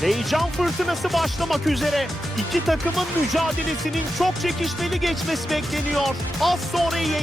Heyecan fırtınası başlamak üzere. İki takımın mücadelesinin çok çekişmeli geçmesi bekleniyor. Az sonra EA.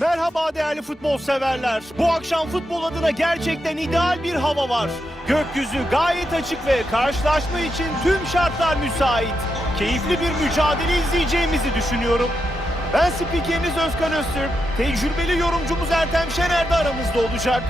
Merhaba değerli futbol severler. Bu akşam futbol adına gerçekten ideal bir hava var. Gökyüzü gayet açık ve karşılaşma için tüm şartlar müsait. Keyifli bir mücadele izleyeceğimizi düşünüyorum. Ben spikeriniz Özkan Öztürk. Tecrübeli yorumcumuz Ertem Şener de aramızda olacak.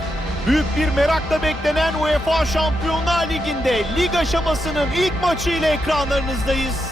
Büyük bir merakla beklenen UEFA Şampiyonlar Ligi'nde lig aşamasının ilk maçı ile ekranlarınızdayız.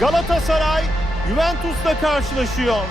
Galatasaray Juventus'la karşılaşıyor.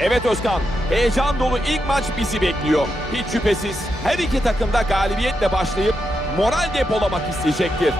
Evet Özkan, heyecan dolu ilk maç bizi bekliyor. Hiç şüphesiz her iki takım da galibiyetle başlayıp moral depolamak isteyecektir.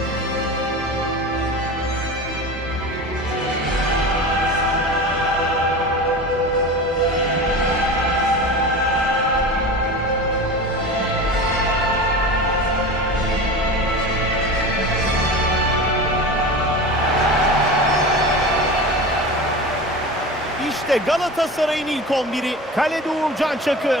İşte Galatasaray'ın ilk 11'i. Kalede Uğurcan Çakır,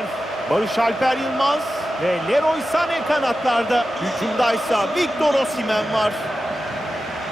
Barış Alper Yılmaz ve Leroy Sané kanatlarda. Hücumdaysa Victor Osimhen var.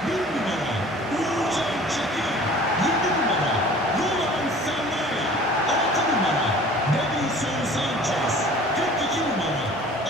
Bir numara Uğurcan Çakır. Yedi numara Roland Sané. Altı numara Davinson Sanchez. 42 numara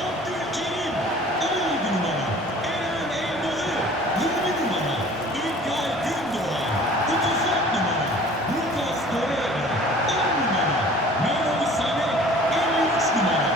Abdülkerim. 17 numara Eren Elmalı. 20 numara İlkay Gündoğan. 34 numara Lucas Torreira. 10 numara Leroy Sané. 53 numara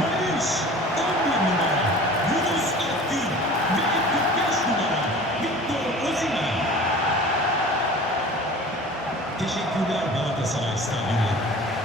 Barış. 11 numara Yunus Akgün. Ve 45 numara Victor Osimhen. Teşekkürler Galatasaray Stadyumu.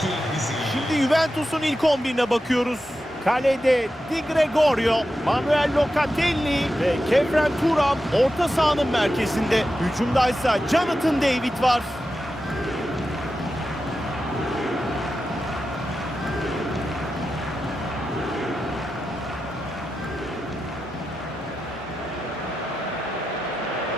Keyifli seyir. Şimdi Juventus'un ilk 11'ine bakıyoruz. Kalede Di Gregorio, Manuel Locatelli ve Kefren Turam orta sahanın merkezinde. Hücumdaysa Jonathan David var.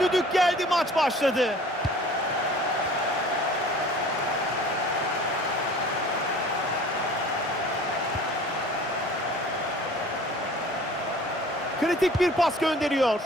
Düdük geldi maç başladı. Kritik bir pas gönderiyor.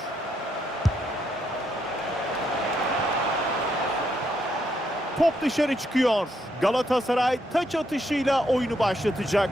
Top dışarı çıkıyor. Galatasaray taç atışıyla oyunu başlatacak.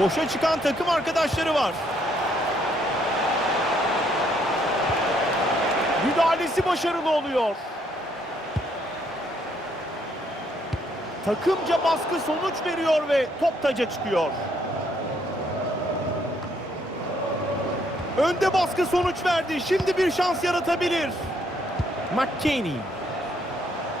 Boşa çıkan takım arkadaşları var. Müdahalesi başarılı oluyor. Takımca baskı sonuç veriyor ve top taca çıkıyor. Önde baskı sonuç verdi. Şimdi bir şans yaratabilir. McKinney.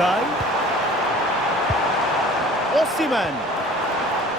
İlkay. Osimhen.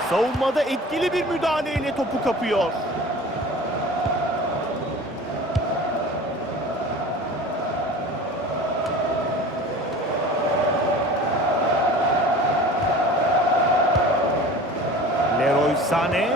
Savunmada etkili bir müdahaleyle topu kapıyor. Leroy Sané.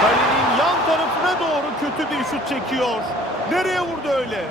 Kalenin yan tarafına doğru kötü bir şut çekiyor. Nereye vurdu öyle?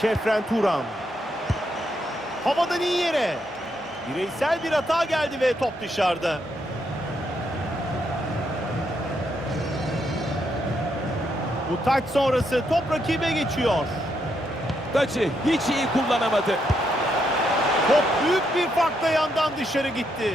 Kefren Turan. Havadan iyi yere. Bireysel bir hata geldi ve top dışarıda. Bu taç sonrası top rakibe geçiyor. Taçı hiç iyi kullanamadı. Top büyük bir farkla yandan dışarı gitti.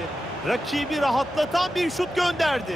Rakibi rahatlatan bir şut gönderdi.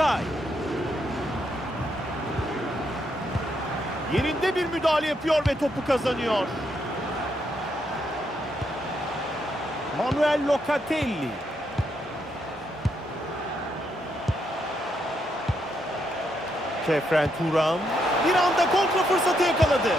İlkay. Yerinde bir müdahale yapıyor ve topu kazanıyor. Manuel Locatelli. Kefren Turan bir anda kontra fırsatı yakaladı.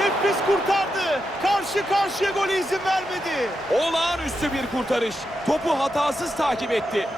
Nefis kurtardı. Karşı karşıya gole izin vermedi. Olağanüstü bir kurtarış. Topu hatasız takip etti.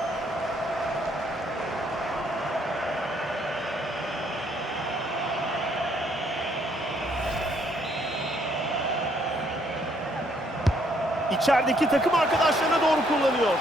İçerideki takım arkadaşlarına doğru kullanıyor.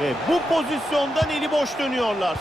Ve bu pozisyondan eli boş dönüyorlar.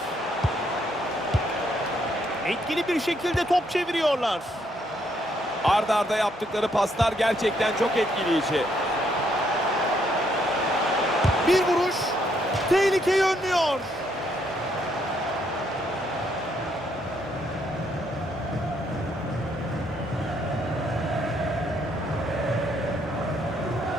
Etkili bir şekilde top çeviriyorlar. Arda arda yaptıkları paslar gerçekten çok etkileyici. Bir vuruş tehlikeyi önlüyor.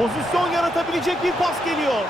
Pozisyon yaratabilecek bir pas geliyor.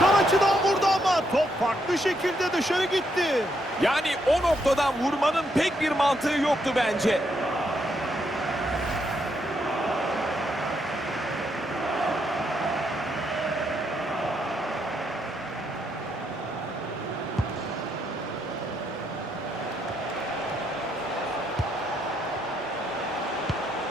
Karaçıdan vurdu ama top farklı şekilde dışarı gitti. Yani o noktadan vurmanın pek bir mantığı yoktu bence.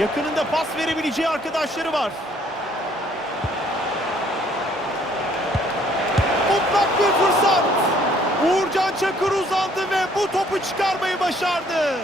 Yakınında pas verebileceği arkadaşları var. Mutlak bir fırsat. Uğurcan Çakır uzandı ve bu topu çıkarmayı başardı.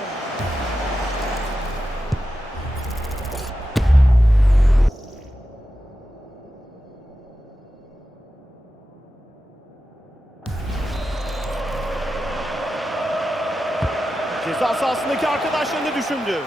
Ceza sahasındaki arkadaşlarını düşündü.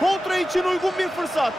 Kontra için uygun bir fırsat.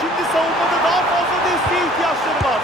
Şimdi savunmada daha fazla desteğe ihtiyaçları var.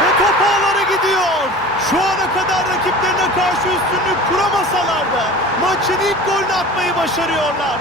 Ve top ağlara gidiyor. Şu ana kadar rakiplerine karşı üstünlük kuramasalar da maçın ilk golünü atmayı başarıyorlar.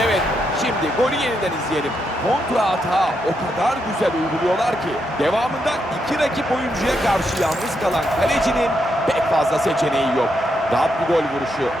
Evet, şimdi yeniden izleyelim. Kontra hata o kadar güzel uyguluyorlar ki devamında iki rakip oyuncuya karşı yalnız kalan kalecinin pek fazla seçeneği yok. Rahat bir gol vuruşu.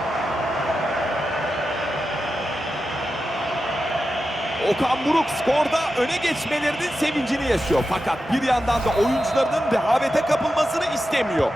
Okan Buruk skorda öne geçmelerinin sevincini yaşıyor. Fakat bir yandan da oyuncularının rehavete kapılmasını istemiyor.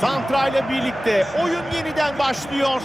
Santra ile birlikte oyun yeniden başlıyor.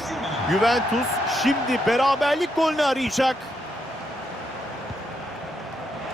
Juventus şimdi beraberlik golünü arayacak.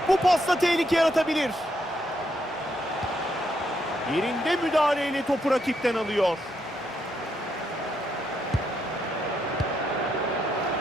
Bu pasla tehlike yaratabilir. Yerinde müdahaleyle topu rakipten alıyor.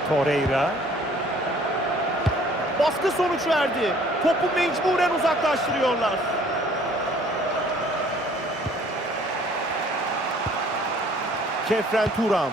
Torreira. Baskı sonuç verdi. Topu mecburen uzaklaştırıyorlar. Kefren Turam.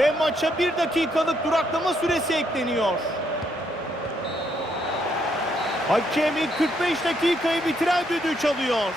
Ve maça bir dakikalık duraklama süresi ekleniyor. Hakemi 45 dakikayı bitiren düdüğü çalıyor.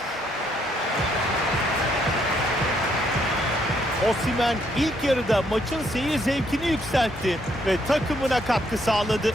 Osimhen ilk yarıda maçın seyir zevkini yükseltti ve takımına katkı sağladı.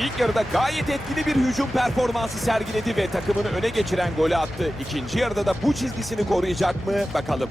İlk yarıda gayet etkili bir hücum performansı sergiledi ve takımını öne geçiren golü attı. İkinci yarıda da bu çizgisini koruyacak mı bakalım.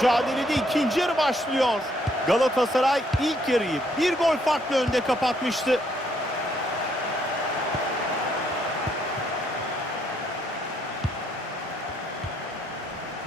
Mücadelede ikinci yarı başlıyor. Galatasaray ilk yarıyı bir gol farklı önde kapatmıştı.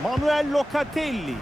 Manuel Locatelli.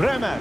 Bremer.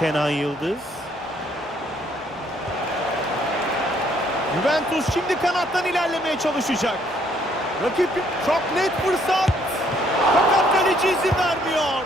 Kenan Yıldız. Juventus şimdi kanattan ilerlemeye çalışacak. Rakip çok net fırsat. Fakat kaleci izin vermiyor.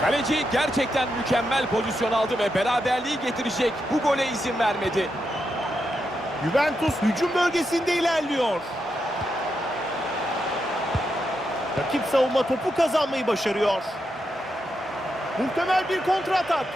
Kaleci gerçekten mükemmel pozisyon aldı ve beraberliği getirecek bu gole izin vermedi. Juventus hücum bölgesinde ilerliyor. Rakip savunma topu kazanmayı başarıyor. Muhtemel bir kontratak.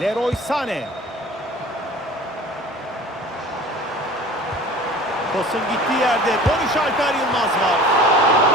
Leroy Sané. Pasın gittiği yerde Barış Alper Yılmaz var.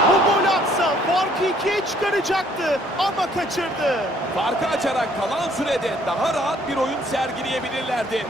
Bu gol atsa farkı ikiye çıkaracaktı ama kaçırdı. Farkı açarak kalan sürede daha rahat bir oyun sergileyebilirlerdi.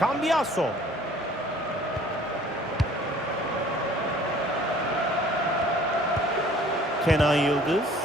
Cambiaso. Kenan Yıldız.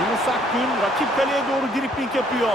Yunus Akgün rakip kaleye doğru dripling yapıyor.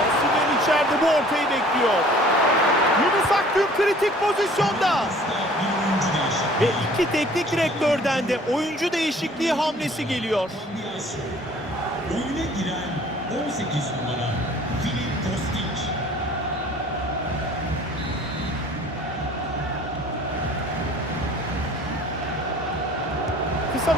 Osimhen içeride bu ortayı bekliyor. Yunus Akgün kritik pozisyonda. Ve iki teknik direktörden de oyuncu değişikliği hamlesi geliyor. Oyuna giren 18 numara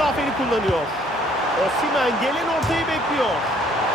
mesafeli kullanıyor. Osimhen gelen ortayı bekliyor.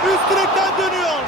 Üst direkten dönüyor.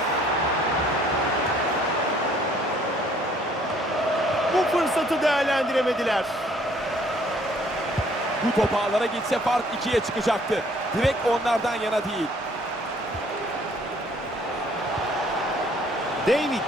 Bu fırsatı değerlendiremediler. Bu top ağlara gitse fark ikiye çıkacaktı. Direkt onlardan yana değil. David.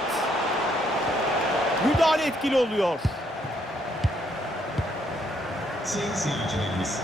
Müdahale etkili oluyor. Sayın seyircilerimiz,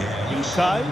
İlkay.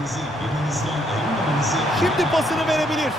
Şimdi pasını verebilir.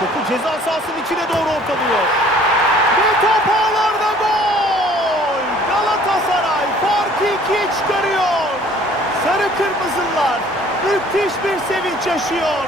Topu ceza sahasının içine doğru ortalıyor. Ve top ağlarda gol! Galatasaray farkı ikiye çıkarıyor. Sarı Kırmızılar müthiş bir sevinç yaşıyor.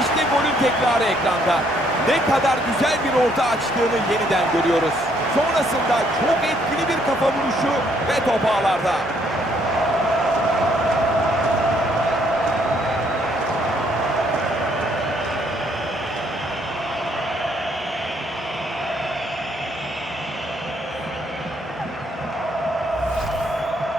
İşte golün tekrarı ekranda. Ne kadar güzel bir orta açtığını yeniden görüyoruz. Sonrasında çok etkili bir kafa vuruşu ve top ağlarda.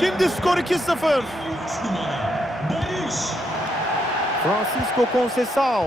Şimdi skor 2-0. 3 numara Barış. Francisco Conceição.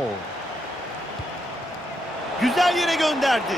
Güzel yere gönderdi.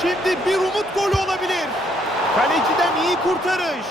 Şimdi bir umut golü olabilir. Kaleciden iyi kurtarış.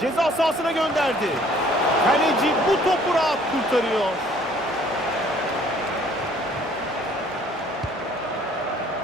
Ceza sahasına gönderdi. Kaleci bu topu rahat kurtarıyor.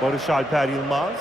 Barış Alper Yılmaz.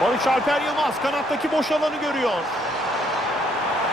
Barış Alper Yılmaz kanattaki boş alanı görüyor.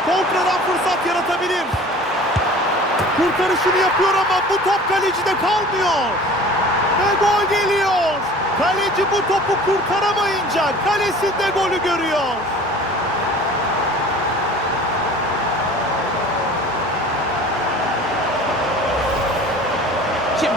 Kontradan fırsat yaratabilir. Kurtarışını yapıyor ama bu top kalecide kalmıyor. Ve gol geliyor. Kaleci bu topu kurtaramayınca kalesinde golü görüyor.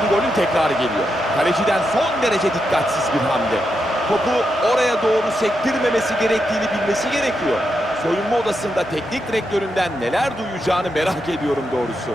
bir golün tekrarı geliyor. Kaleciden son derece dikkatsiz bir hamle. Topu oraya doğru sektirmemesi gerektiğini bilmesi gerekiyor. Soyunma odasında teknik direktöründen neler duyacağını merak ediyorum doğrusu.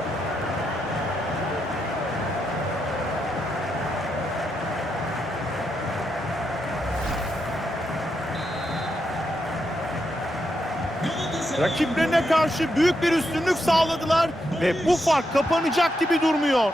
Rakiplerine karşı büyük bir üstünlük sağladılar ve bu fark kapanacak gibi durmuyor.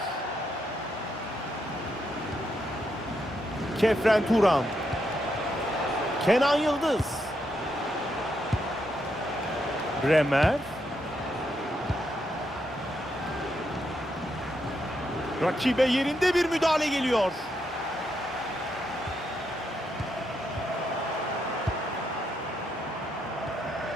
Kefren Turan. Kenan Yıldız. Bremer. Rakibe yerinde bir müdahale geliyor.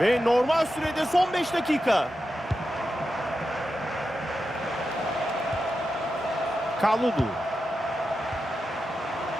Ve normal sürede son 5 dakika. Kaludu.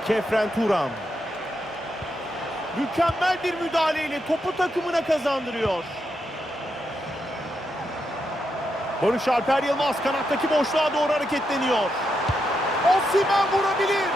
Kefren Turan. Mükemmel bir müdahaleyle topu takımına kazandırıyor. Barış Alper Yılmaz kanattaki boşluğa doğru hareketleniyor. Osimhen vurabilir.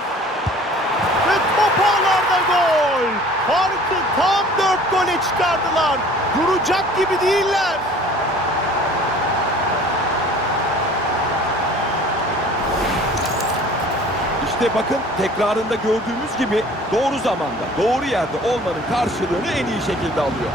Ve top ağlarda gol. Farkı tam 4 gole çıkardılar. Duracak gibi değiller. İşte bakın tekrarında gördüğümüz gibi doğru zamanda, doğru yerde olmanın karşılığını en iyi şekilde alıyor.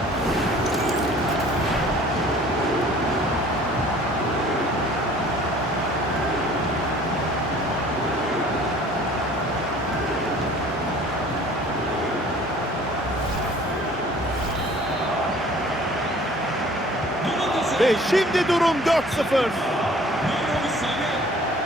Ve şimdi durum 4-0.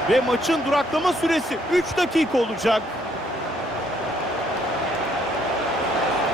Ve maçın duraklama süresi 3 dakika olacak.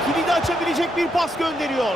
Kilidi açabilecek bir pas gönderiyor.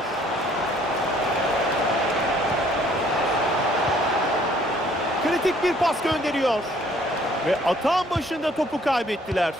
Kritik bir pas gönderiyor. Ve atağın başında topu kaybettiler.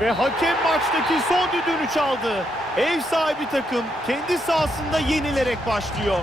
Ve hakem maçtaki son düdüğünü çaldı. Ev sahibi takım kendi sahasında yenilerek başlıyor.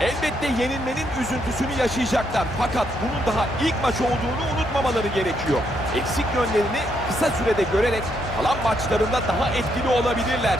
Elbette yenilmenin üzüntüsünü yaşayacaklar. Fakat bunun daha ilk maç olduğunu unutmamaları gerekiyor. Eksik yönlerini kısa sürede görerek kalan maçlarında daha etkili olabilirler.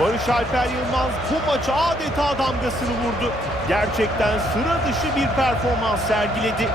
Barış Alper Yılmaz bu maça adeta damgasını vurdu. Gerçekten sıra dışı bir performans sergiledi.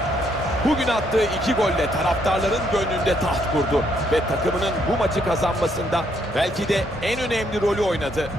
Bugün attığı iki golle taraftarların gönlünde taht kurdu ve takımının bu maçı kazanmasında belki de en önemli rolü oynadı.